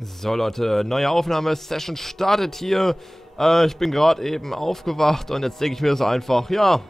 So Leute, neue Aufnahmesession startet hier. Äh, ich bin gerade eben aufgewacht und jetzt denke ich mir so einfach, ja,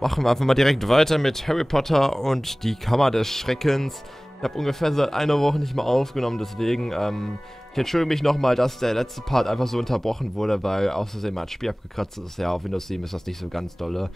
machen wir einfach mal direkt weiter mit Harry Potter und die Kammer des Schreckens. Ich habe ungefähr seit einer Woche nicht mehr aufgenommen, deswegen, ähm, ich entschuldige mich nochmal, dass der letzte Part einfach so unterbrochen wurde, weil außerdem das Spiel abgekratzt ist. Ja, auf Windows 7 ist das nicht so ganz dolle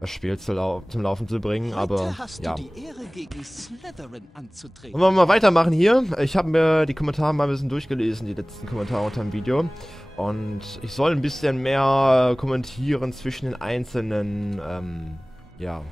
das Spiel zu lau zum Laufen zu bringen, Heute aber ja. Wollen wir mal weitermachen hier? Ich habe mir die Kommentare mal ein bisschen durchgelesen, die letzten Kommentare unter dem Video. Und ich soll ein bisschen mehr kommentieren zwischen den einzelnen, ähm, ja,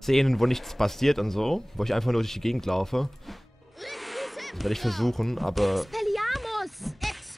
Szenen, wo nichts passiert und so. Wo ich einfach nur durch die Gegend laufe. Das werde ich versuchen, aber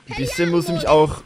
ein bisschen muss ich mich auch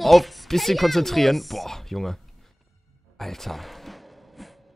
auf ein bisschen konzentrieren. Boah, Junge. Alter.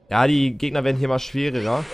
Ja, die Gegner werden hier mal schwieriger.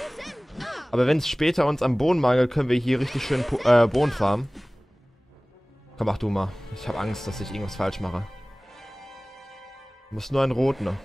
Aber wenn es später uns am Boden mangelt, können wir hier richtig schön äh, Boden farmen. Komm, mach du mal. Ich habe Angst, dass ich irgendwas falsch mache. Muss nur einen roten. ne?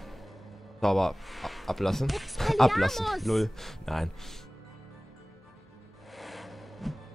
Sauber ab ablassen. ablassen. Null. Nein.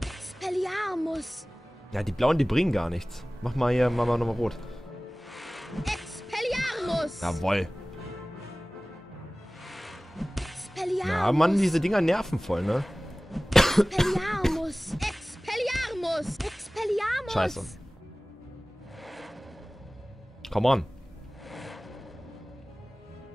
Expelliarmus! Ja, die blauen, die bringen gar nichts. Mach mal hier, mach mal nochmal rot. Expelliarmus! Jawoll. Ja, Mann, diese Dinger nerven voll, ne? Expelliarmus! Expelliarmus! Expelliarmus! Scheiße. Come on.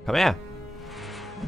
Komm her.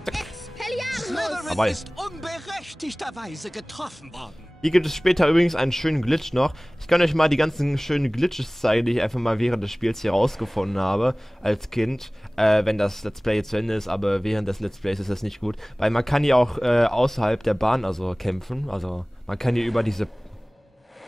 Expelliarmus! Jawohl. ist unberechtigterweise getroffen worden. Hier gibt es später übrigens einen schönen Glitch noch. Ich kann euch mal die ganzen schönen Glitches zeigen, die ich einfach mal während des Spiels hier rausgefunden habe, als Kind, äh, wenn das Let's Play jetzt zu Ende ist, aber während des Let's Plays ist das nicht gut, weil man kann hier auch äh, außerhalb der Bahn also kämpfen, also man kann hier über diese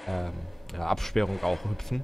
ähm, ja, Absperrung auch hüpfen.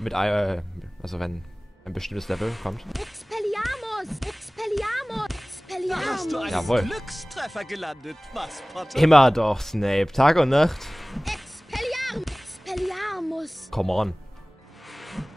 Mit, äh, also wenn ein bestimmtes Level kommt. Expelliarmus! Expelliarmus! Da hast du einen Jawohl. Glückstreffer gelandet, was, Potter? Immer doch, Snape. Tag und Nacht. Expelliarmus! Expelliarmus! Come on.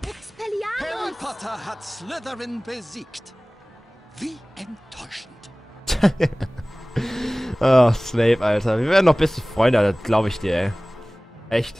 Harry Expelliarmus! Potter hat Slytherin besiegt. Wie enttäuschend. Oh, Snape, Alter. Wir werden noch beste Freunde, das glaube ich dir, ey. Echt.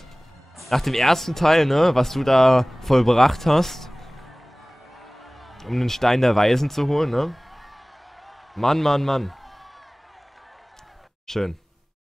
Nach dem ersten Teil, ne, was du da vollbracht hast, um den Stein der Weisen zu holen, ne? Mann, Mann, Mann. Schön.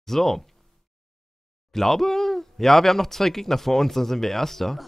So. Glaube, ja, wir haben noch zwei Gegner vor uns, dann sind wir Erster.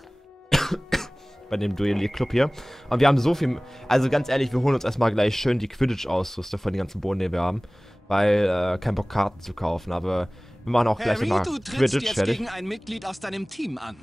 Bei dem Duellierclub hier. Und wir haben so viel, also ganz ehrlich, wir holen uns erstmal gleich schön die Quidditch-Ausrüstung von den ganzen Boden, die wir haben. Weil, äh, kein Bock Karten zu kaufen, aber wir machen auch gleich Harry, mal du trittst Quidditch jetzt fertig. gegen ein Mitglied aus deinem Team an.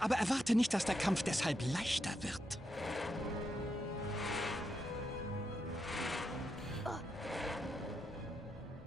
Aber erwarte nicht, dass der Kampf deshalb leichter wird.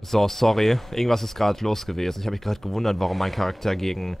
So, sorry. Irgendwas ist gerade los gewesen. Ich habe mich gerade gewundert, warum mein Charakter gegen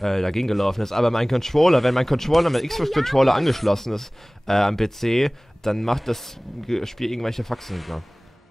äh, dagegen gelaufen ist. Aber mein Controller, wenn mein Controller mit Xbox-Controller angeschlossen ist äh, am PC, dann macht das Spiel irgendwelche Faxen. Ne?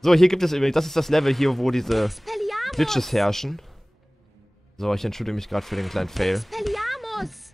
So, hier gibt es übrigens, das ist das Level hier, wo diese! Glitches herrschen. So, ich entschuldige mich gerade für den kleinen Fail. Expelliarmus!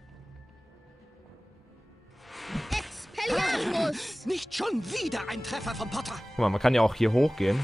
Expelliarmus! Nicht schon wieder ein Treffer von Potter. Guck mal, man kann ja auch hier hochgehen.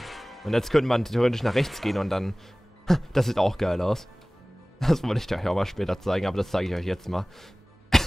Und jetzt könnte man theoretisch nach rechts gehen und dann... Das sieht auch geil aus. Das wollte ich euch auch mal später zeigen, aber das zeige ich euch jetzt mal.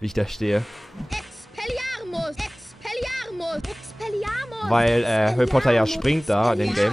Wie ich da stehe. Expelliarmus! Expelliarmus! Expelliarmus! Weil äh, Harry Potter ja springt da in dem Game.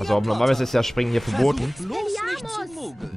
Also normalerweise ist ja Springen hier verboten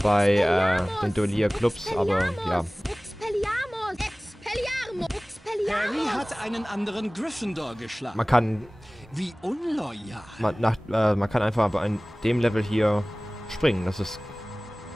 bei äh, den Duellierclubs, aber ja. Expelliarmus! Expelliarmus! Harry Expelliarmus! hat einen anderen Gryffindor geschlagen. Man kann Wie unloyal. man, nach, äh, man kann einfach bei dem Level hier springen. Das ist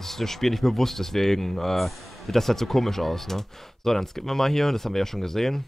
das ist dem Spiel nicht bewusst, deswegen äh, sieht das halt so komisch aus, ne? So, dann skippen wir mal hier, das haben wir ja schon gesehen.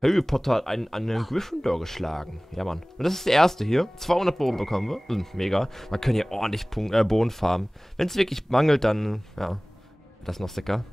Harry Potter hat einen anderen Gryffindor geschlagen. Ja, Mann. Und das ist der erste hier. 200 Boden bekommen wir. Hm, mega. Man kann hier ordentlich Punkt, äh, Boden farmen. Wenn es wirklich mangelt, dann, ja, das noch sicker.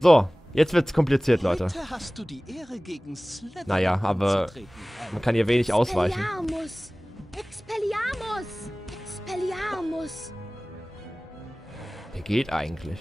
So, jetzt wird's kompliziert, Leute. Heute hast du die Ehre gegen Slytherin Naja, aber Harry. Man kann hier wenig ausweichen. Expelliarmus! Expelliarmus! Expelliarmus! Der geht eigentlich.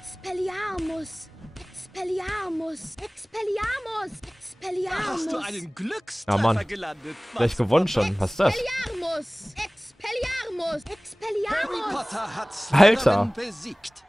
Expelliarmus! Expelliarmus! Expelliarmus! Da hast du Expelliarmus! einen Ja, Glückstreffer Mann. gelandet. Was, gewonnen schon. Was ist das? Expelliarmus! Expelliarmus! Harry Expelliarmus! Potter hat Alter. Besiegt.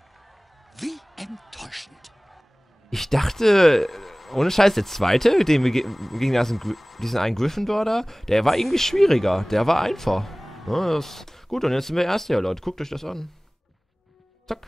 Wie enttäuschend. Ich dachte, ohne Scheiß, der zweite, den wir ge gegen diesen, diesen einen Gryffindor da, der war irgendwie schwieriger. Der war einfach. Ja, gut, und jetzt sind wir Erste, ja, Leute. Guckt euch das an. Zack.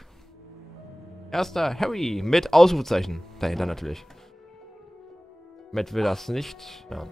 Erster Harry mit Ausrufezeichen. Dahinter natürlich. Matt will das nicht. Ja.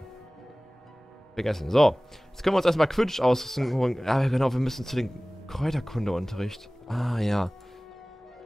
Vergessen. So. Jetzt können wir uns erstmal Quidditch ausrüsten. Ah, genau, wir müssen zu den Kräuterkundeunterricht. Ah, ja.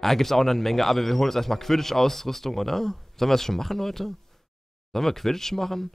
Ah, gibt's auch noch eine Menge, aber wir holen uns erstmal Quidditch-Ausrüstung, oder? Sollen wir das schon machen, Leute? Sollen wir Quidditch machen?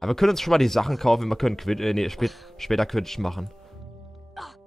Aber wir können uns schon mal die Sachen kaufen, wir können Quid äh, nee, spät später Quidditch machen.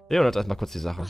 Wir holen uns erstmal kurz die Sache.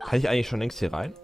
Kann ich eigentlich schon längst hier rein?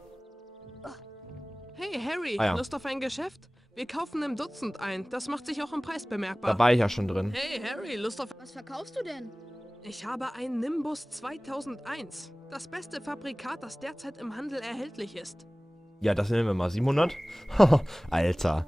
Hey Harry, Ah ja. Lust auf ein Geschäft? Wir kaufen im Dutzend ein. Das macht sich auch im Preis Da bemerkbar. war ich ja schon drin. Hey Harry, Lust auf... Was verkaufst du denn? Ich habe ein Nimbus 2001. Das beste Fabrikat, das derzeit im Handel erhältlich ist. Ja, das nehmen wir mal. 700? Alter.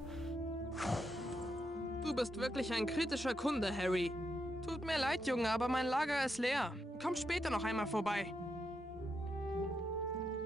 Du bist wirklich ein kritischer Kunde, Harry. Tut mir leid, Junge, aber mein Lager ist leer. Komm später noch einmal vorbei.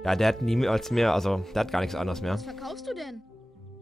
Ja, der hat niemals mehr, also, der hat gar nichts anderes mehr. Was verkaufst du denn?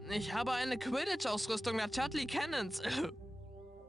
Ich habe eine Quidditch-Ausrüstung der Chudley Cannons.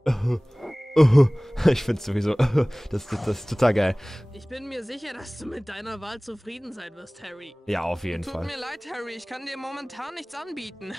ich find's sowieso, das, das, das ist total geil. Ich bin mir sicher, dass du mit deiner Wahl zufrieden sein wirst, Harry. Ja, auf jeden Tut Fall. mir leid, Harry, ich kann dir momentan nichts anbieten.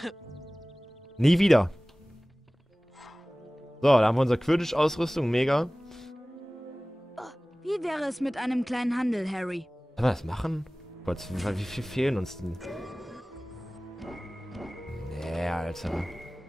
Nie wieder. So, da haben wir unsere Quidditch-Ausrüstung, mega. Wie wäre es mit einem kleinen Handel, Harry? Kann man das machen? Gott, wie wie viel fehlen uns denn? Nee, Alter.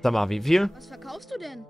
Sag mal, wie viel? Was verkaufst du denn?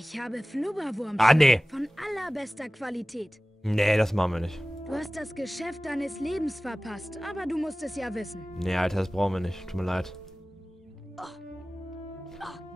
Ich habe Flubberwurm Ah, nee. von allerbester Qualität. Nee, das machen wir nicht. Du hast das Geschäft deines Lebens verpasst, aber du musst es ja wissen. Nee, Alter, das brauchen wir nicht. Tut mir leid.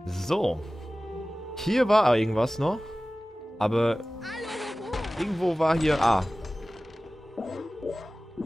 So. Hier war irgendwas noch. Aber irgendwo war hier... Ah.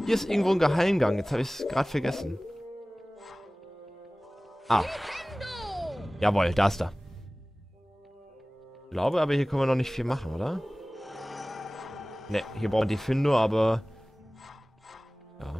Hier ist irgendwo ein Geheimgang. Jetzt habe ich es gerade vergessen. Ah. Jawohl, da ist er. Glaube aber, hier können wir noch nicht viel machen, oder? Ne, hier brauchen wir die Findo, aber... Ja.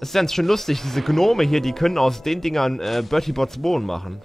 Das ist ganz schön lustig, diese Gnome hier, die können aus den Dingern äh, Bertie Bots Bohnen machen.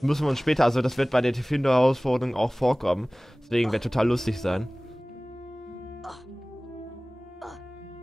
Müssen wir uns später, also das wird bei der Tifindo-Herausforderung auch vorkommen. Deswegen wird total lustig sein.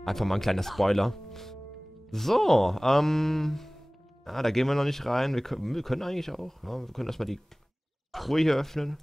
Einfach mal ein kleiner Spoiler. So, ähm... Ja, da gehen wir noch nicht rein. Wir können, wir können eigentlich auch. Ja, wir können erstmal die Truhe hier öffnen.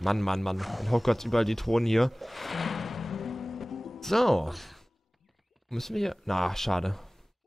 Mann, Mann, Mann. In Hogwarts überall die Thronen hier. So. Müssen wir hier... Na, schade.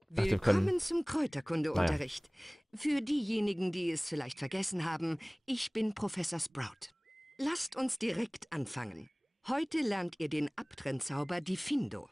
dachte, wir können- Willkommen zum Kräuterkundeunterricht. Für diejenigen, die es vielleicht vergessen haben, ich bin Professor Sprout. Lasst uns direkt anfangen. Heute lernt ihr den Abtrennzauber Diffindo.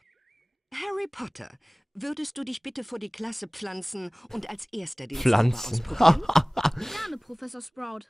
Harry Potter, würdest du dich bitte vor die Klasse pflanzen und als erster den Pflanzen. Zauber ausprobieren? Gerne, Professor Sprout.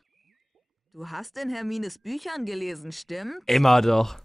Du hast in Hermines Büchern gelesen, stimmt? Immer doch.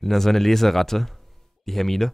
Na, so eine Leseratte. Die Hermine.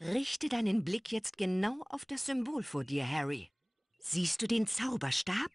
Richte deinen Blick jetzt genau auf das Symbol vor dir, Harry. Siehst du den Zauberstab?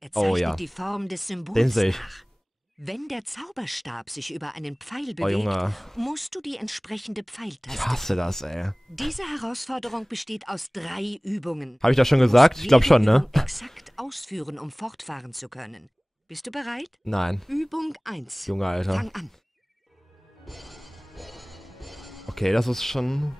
Er Oh zeichnet ja. die Form des Den Symbols sehe ich. nach. Wenn der Zauberstab sich über einen Pfeil Oh, bewegt, Junge. musst du die entsprechende Pfeiltaste Ich hasse das, ey. Diese Herausforderung besteht aus drei Übungen. Habe ich das schon gesagt? Ich glaube schon, ne? Exakt ausführen, um fortfahren zu können. Bist du bereit? Nein. Übung 1. Junge, Alter. Fang an. Okay, das ist schon...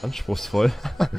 Anspruchsvoll.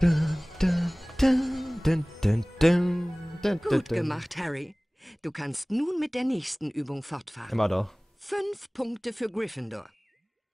Dun, dun, dun, dun, dun, dun, dun, Gut gemacht, Harry. Du kannst nun mit der nächsten Übung fortfahren. Immer doch. Fünf Punkte für Gryffindor.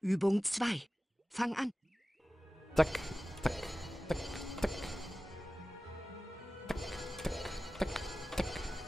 Übung 2. Fang an. Zack, zack, zack, zack. Zack, zack, zack, zack.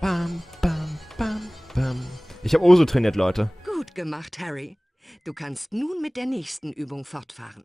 Bam, bam, bam, bam. Ich habe Oso trainiert, Leute. Gut gemacht, Harry. Du kannst nun mit der nächsten Übung fortfahren.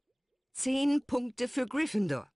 Zehn Punkte für Gryffindor.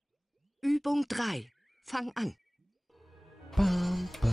Übung 3. Fang an. Bam, bam,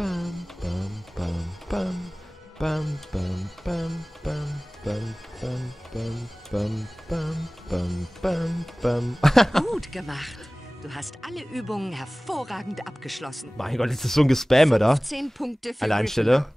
bam, bam, bam, bam. bam, bam, bam, bam, bam, bam, bam, bam, bam, bam, bam, bam. Gut gemacht. Du hast alle Übungen hervorragend abgeschlossen. Mein Gott, ist das so ein Gespamme da? 15 Punkte für Alleinstelle.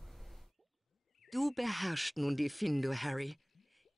Du beherrschst nun die Findo, Harry.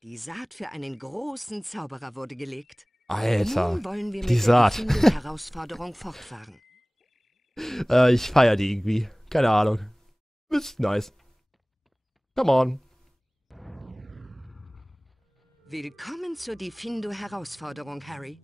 Die Saat für einen großen Zauberer wurde gelegt. Alter, Nun wollen wir mit die Saat. der Findo-Herausforderung fortfahren. Äh, ich feier die irgendwie. Keine Ahnung. Ist nice. Come on. Willkommen zur Difindo-Herausforderung, Harry.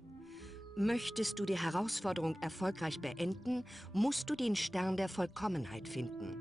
Möchtest du die Herausforderung erfolgreich beenden, musst du den Stern der Vollkommenheit finden.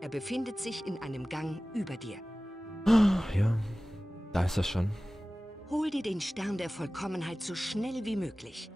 Er befindet sich in einem Gang über dir. Ja, da ist er schon. Hol dir den Stern der Vollkommenheit so schnell wie möglich.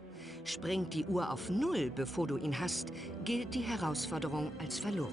Springt die Uhr auf Null, bevor du ihn hast, gilt die Herausforderung als verloren.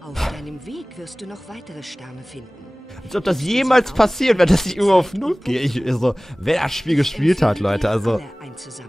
Auf deinem Weg wirst du noch weitere Sterne finden. Als ob das jemals passiert, wenn das nicht immer auf Null geht. Ich, also, wer das Spiel gespielt hat, Leute, also...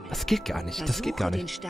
Das geht gar nicht, das geht gar nicht. So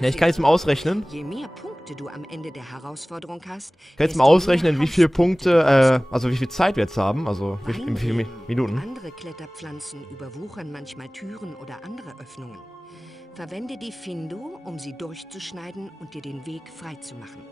Ja, ich kann jetzt mal ausrechnen. Je mehr Punkte du am Ende der Herausforderung hast, Ich kann jetzt mal ausrechnen, wie viele Punkte, äh, also wie viel Zeit wir jetzt haben. Also, wie, in wie viele Mi- Minuten. Andere Kletterpflanzen überwuchern manchmal Türen oder andere Öffnungen. Verwende die Findo, um sie durchzuschneiden und dir den Weg freizumachen.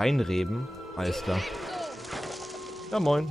Weinreben. Alles klar. Ja, moin.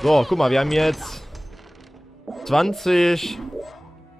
So, guck mal, wir haben jetzt 20...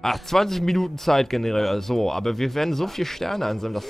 Ach, 20 Minuten Zeit generell. So, aber wir werden so viele Sterne ansammeln, das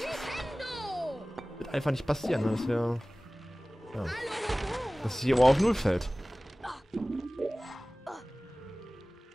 wird einfach nicht passieren. ne? Das wäre... Ja. Dass es hier aber auf Null fällt.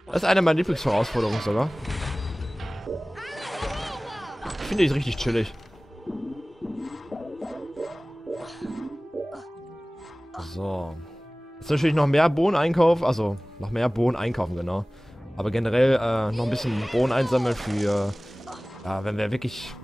Das ist eine meiner Lieblingsherausforderungen sogar. Finde ich richtig chillig. So. Jetzt natürlich noch mehr Bohnen einkaufen. Also, noch mehr Bohnen einkaufen, genau. Aber generell äh, noch ein bisschen Bohnen einsammeln für... Ja, wenn wir wirklich...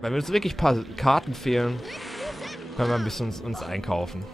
Wenn wir uns wirklich ein paar Karten fehlen, können wir ein bisschen uns, uns einkaufen.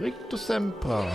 Rictus Sempra.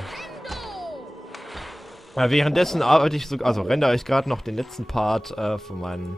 Ja, währenddessen arbeite ich so, also rendere ich gerade noch den letzten Part äh, von meinem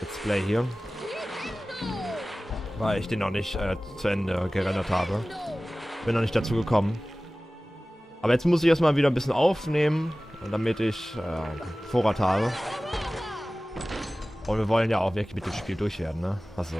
Let's Play hier. Weil ich den noch nicht äh, zu Ende gerendert habe. Bin noch nicht dazu gekommen. Aber jetzt muss ich erstmal wieder ein bisschen aufnehmen, damit ich äh, Vorrat habe. Und wir wollen ja auch wirklich mit dem Spiel durch werden, ne? Also,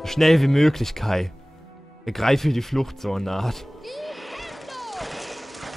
so schnell wie möglich, Kai. Ergreife die Flucht so eine Art.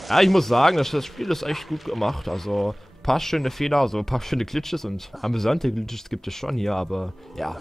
Ja, ich muss sagen, das, Spiel ist echt gut gemacht. Also, ein paar schöne Fehler, also ein paar schöne Glitches und amüsante Glitches gibt es schon hier, aber ja.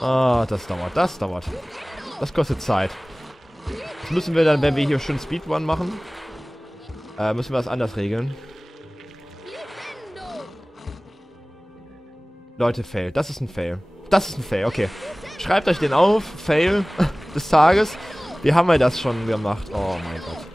Ah, das dauert, das dauert. Das kostet Zeit. Das müssen wir dann, wenn wir hier schön Speedrun machen, äh, müssen wir das anders regeln. Leute, Fail. Das ist ein Fail. Das ist ein Fail, okay. Schreibt euch den auf. Fail des Tages. Wie haben wir das schon gemacht? Oh mein Gott.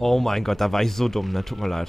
Oh mein Gott, da war ich so dumm, ne? Tut mir leid.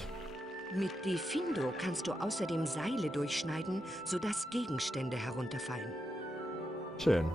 Mit Defindo kannst du außerdem Seile durchschneiden, sodass Gegenstände herunterfallen. Schön.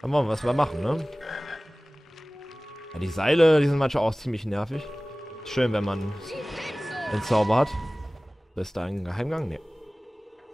Dann wollen wir was mal machen, ne? Ja, die Seile, die sind manchmal auch ziemlich nervig. Schön, wenn man einen Zauber hat. Ist da ein Geheimgang? Nee.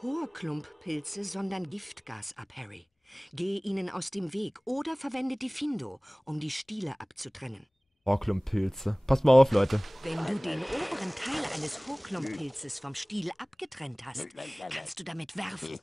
Hohe Klumppilze sondern Giftgas ab, Harry. Gehe ihnen aus dem Weg oder verwende Defindo, um die Stiele abzutrennen. Orklum-Pilze. Passt mal auf, Leute. Wenn du den oberen Teil eines Hochklumppilzes vom Stiel abgetrennt hast, kannst du damit werfen.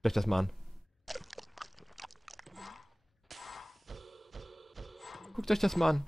Vielleicht das mal an. Guckt euch das mal an.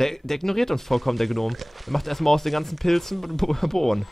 Der, der ignoriert uns vollkommen, der Gnome. Der macht erstmal aus den ganzen Pilzen Bo- Bohnen.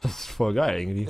Das ist voll geil irgendwie.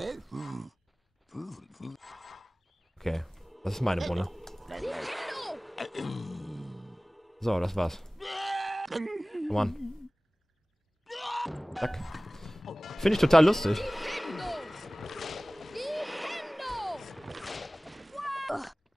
Okay, das ist meine Bohne. So, das war's. Komm on. Zack. Finde ich total lustig.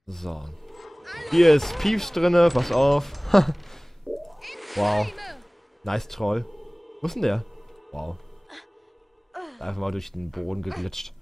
So. Hier ist Peeves drinne, pass auf. wow. Nice Troll. Wo ist denn der? Wow. Einfach mal durch den Boden geglitscht.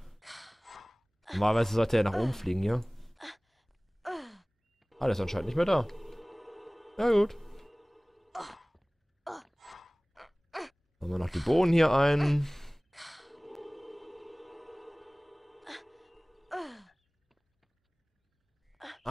Normalerweise sollte er nach oben fliegen hier. Ah, der ist anscheinend nicht mehr da. Ja gut. Machen wir noch die Bohnen hier ein.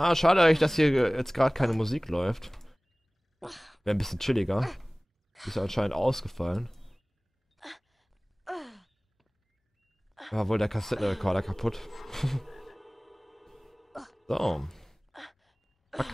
Ah, schade eigentlich, dass hier jetzt gerade keine Musik läuft. Wäre ein bisschen chilliger. Ist anscheinend ausgefallen. War wohl der Kassettenrekorder kaputt. so. Fuck.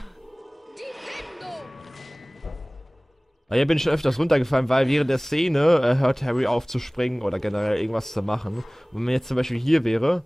Ah, hier bin ich schon öfters runtergefallen, weil während der Szene äh, hört Harry auf zu springen oder generell irgendwas zu machen. Und wenn man jetzt zum Beispiel hier wäre,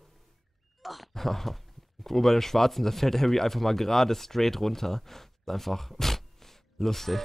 wo bei dem Schwarzen, da fällt Harry einfach mal gerade straight runter. ist einfach lustig.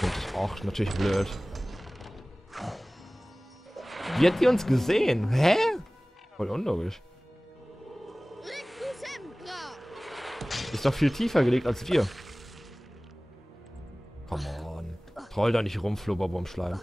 Und auch natürlich blöd. Wie hat die uns gesehen? Hä? Voll unlogisch. Ist doch viel tiefer gelegt als wir. Come on. Troll da nicht rum, Flubberbumschleim.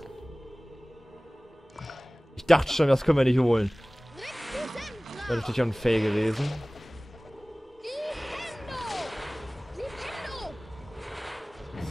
Ich dachte schon, das können wir nicht holen. Wäre natürlich auch ein Fail gewesen.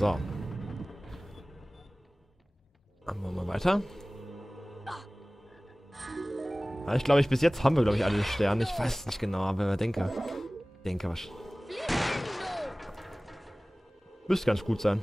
So. Machen wir mal weiter. Ja, ich glaube, ich bis jetzt haben wir, glaube ich, alle Sterne. Ich weiß es nicht genau, aber ich denke. Ich denke was. Müsste ganz gut sein.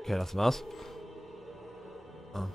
Okay, das war's. Ah.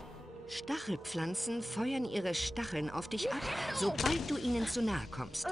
Stachelpflanzen feuern ihre Stacheln auf dich ab, sobald du ihnen zu nahe kommst.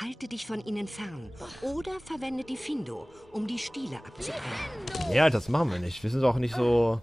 Halte dich von ihnen fern oder verwende die Findo, um die Stiele abzutrennen. Ja, das machen wir nicht. Wir sind auch nicht so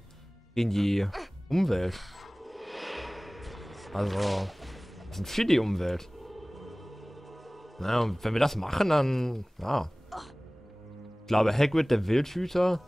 in die Umwelt. Also, wir sind für die Umwelt. Na, und wenn wir das machen, dann, ja. Ich glaube, Hagrid, der Wildhüter,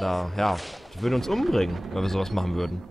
da, ja, die würden uns umbringen, wenn wir sowas machen würden.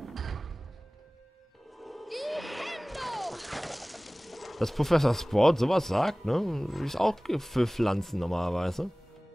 Dass Professor Sport sowas sagt, ne, ist auch für Pflanzen normalerweise.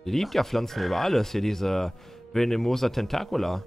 Liebt ja Pflanzen über alles. Hier diese Venemosa Tentacula.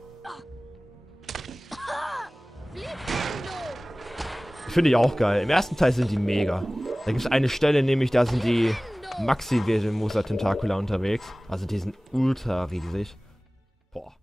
Finde ich auch geil. Im ersten Teil sind die mega. Da gibt es eine Stelle, nämlich da sind die Maxi Venemosa Tentacula unterwegs. Also die sind ultra riesig. Boah.